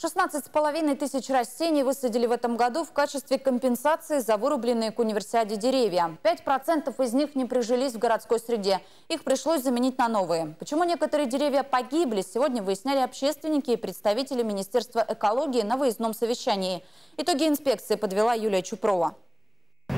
16,5 тысяч растений высадили в этом году в качестве компенсации за вырубленные к универсиаде деревья. 5% из них не прижились в городской среде. Их пришлось заменить на новые. Почему некоторые деревья погибли, сегодня выясняли общественники и представители Министерства экологии на выездном совещании. Итоги инспекции подвела Юлия Чупрова.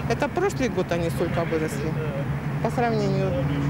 Это прошлый год они столько выросли по сравнению.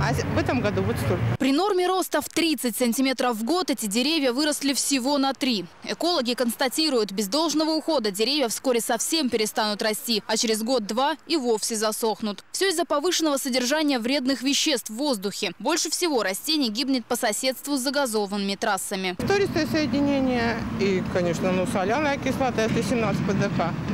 А в этом году вот столько. При норме роста в 30 сантиметров в год эти деревья выросли всего на 3. Экологи констатируют, без должного ухода деревья вскоре совсем перестанут расти, а через год-два и вовсе засохнут. Все из-за повышенного содержания вредных веществ в воздухе. Больше всего растений гибнет по соседству с загазованными трассами. Втористое соединение и, конечно, ну, соляная кислота, если 17 ПДХ,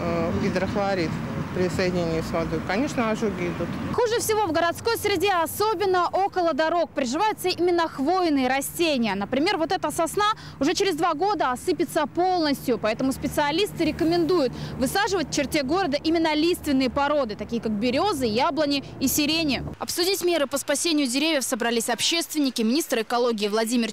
э, гидрохлорид при соединении с водой, конечно, ожоги идут. Хуже всего в городской среде, особенно около дорог, приживаются именно хвойные растения. Например, вот эта сосна уже через два года осыпется полностью, поэтому специалисты рекомендуют высаживать в черте города именно лиственные породы, такие как березы, яблони и сирени. Обсудить меры по спасению деревьев собрались общественники, министр экологии Владимир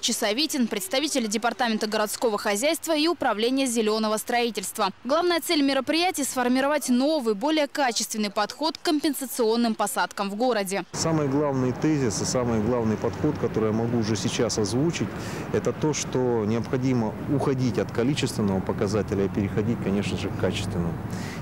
Часовитин, представители Департамента городского хозяйства и Управления зеленого строительства. Главная цель мероприятия – сформировать новый, более более качественный подход к компенсационным посадкам в городе. Самый главный тезис и самый главный подход, который я могу уже сейчас озвучить, это то, что необходимо уходить от количественного показателя и переходить, конечно же, к качественному.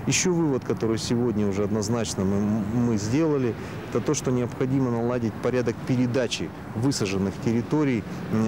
Еще вывод, который сегодня уже однозначно мы, мы сделали, это то, что необходимо наладить порядок передачи высаженных территорий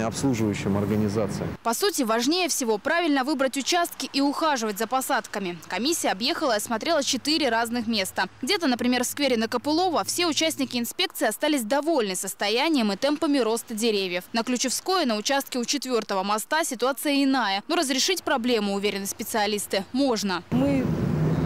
обслуживающим организациям. По сути, важнее всего правильно выбрать участки и ухаживать за посадками. Комиссия объехала и осмотрела четыре разных места. Где-то, например, в сквере на Копылова все участники инспекции остались довольны состоянием и темпами роста деревьев. На Ключевской на участке у четвертого моста ситуация иная. Но разрешить проблему, уверены специалисты, можно. Мы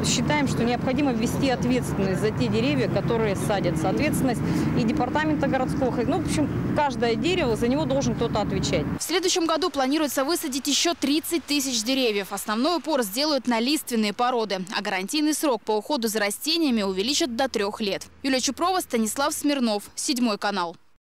считаем, что необходимо ввести ответственность за те деревья, которые садятся. Ответственность и департамента городского. Ну, в общем, каждое дерево, за него должен кто-то отвечать. В следующем году планируется высадить еще 30 тысяч деревьев. Основной упор сделают на лиственные породы. А гарантийный срок по уходу за растениями увеличат до трех лет. Юлия Чупрова, Станислав Смирнов. Седьмой канал.